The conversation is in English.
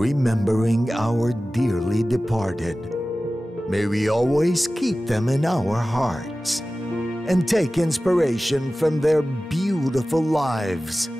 remembering our dearly departed. May we always keep them in our hearts and take inspiration from their beautiful lives